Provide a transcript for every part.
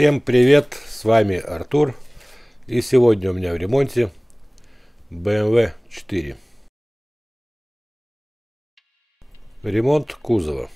Всем привет, с вами Артур. И сегодня у меня в ремонте BMW 4. Ремонт кузова.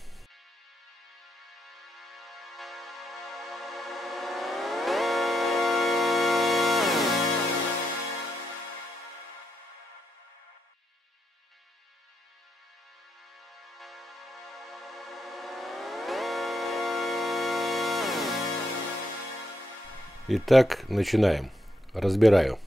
Итак, начинаем. Разбираю.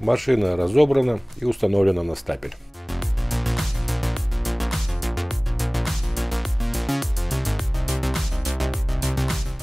Машина разобрана и установлена на стапель.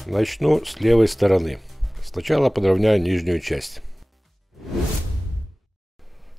Начну с левой стороны. Сначала подровняю нижнюю часть.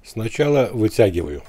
Сначала вытягиваю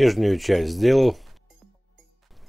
Нижнюю часть сделал.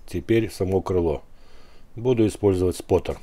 Теперь само крыло. Буду использовать споттер.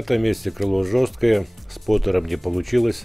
Этом месте крыло жесткое, с поттером не получилось.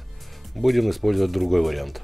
Будем использовать другой вариант.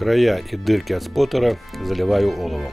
Края и дырки от споттера заливаю оловом.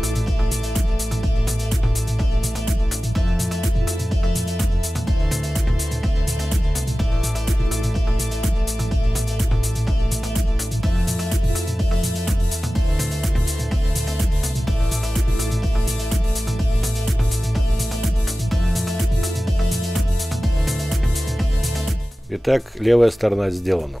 Итак, левая сторона сделана.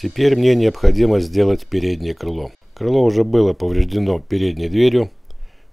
Теперь мне необходимо сделать переднее крыло. Крыло уже было повреждено передней дверью,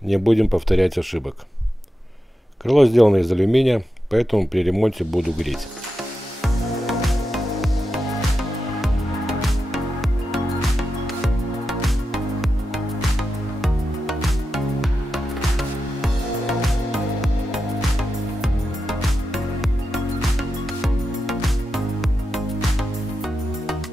не будем повторять ошибок. Крыло сделано из алюминия, поэтому при ремонте буду греть.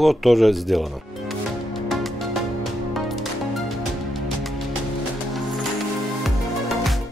Крыло тоже сделано.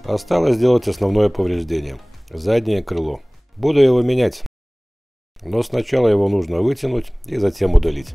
Осталось сделать основное повреждение. Заднее крыло. Буду его менять. Но сначала его нужно вытянуть и затем удалить.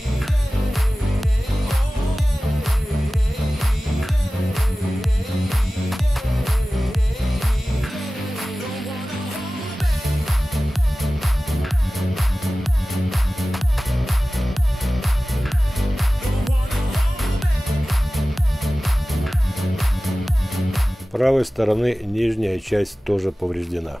Правой стороны нижняя часть тоже повреждена.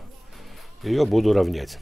Ее буду равнять.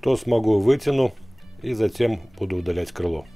То смогу вытяну и затем буду удалять крыло.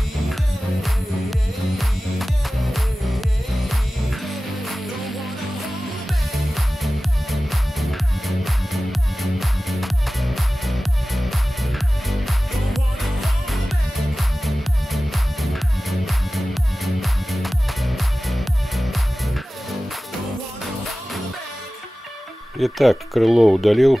Итак, крыло удалил.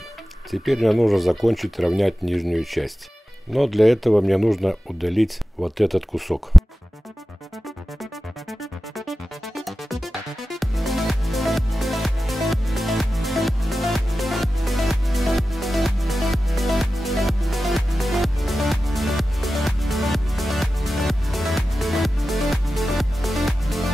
Теперь мне нужно закончить равнять нижнюю часть. Но для этого мне нужно удалить вот этот кусок.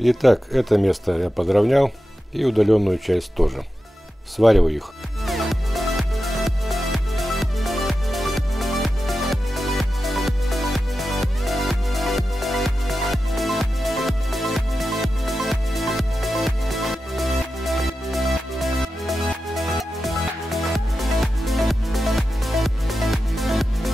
Итак, это место я подровнял и удаленную часть тоже. Свариваю их.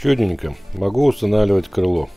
Чудненько. Могу устанавливать крыло.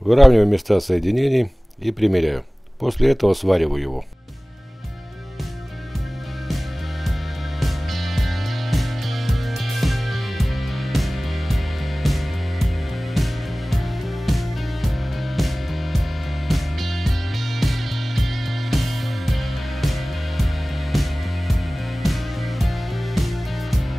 Выравниваю места соединений и примеряю. После этого свариваю его.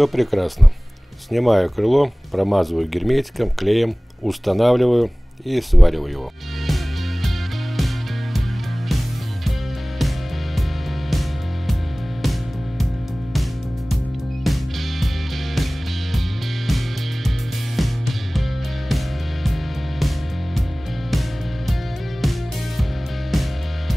Все прекрасно. Снимаю крыло, промазываю герметиком, клеем, устанавливаю и свариваю его.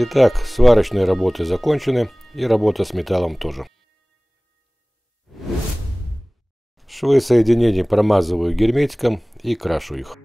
Итак, сварочные работы закончены и работа с металлом тоже. Швы соединений промазываю герметиком и крашу их.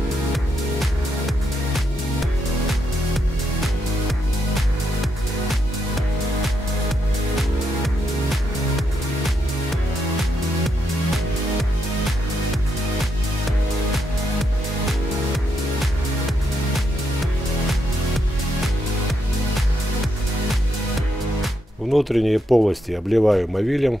Внутренние полости обливаю мовилем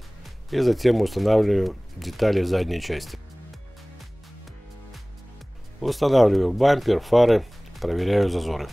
и затем устанавливаю детали задней части. Устанавливаю бампер, фары, проверяю зазоры.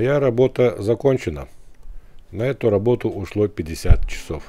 Моя работа закончена. На эту работу ушло 50 часов.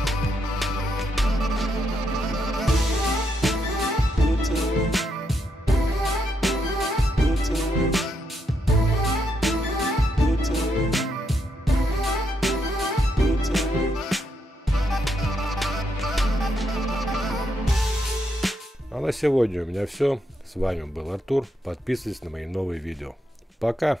На сегодня у меня все. С вами был Артур. Подписывайтесь на мои новые видео. Пока!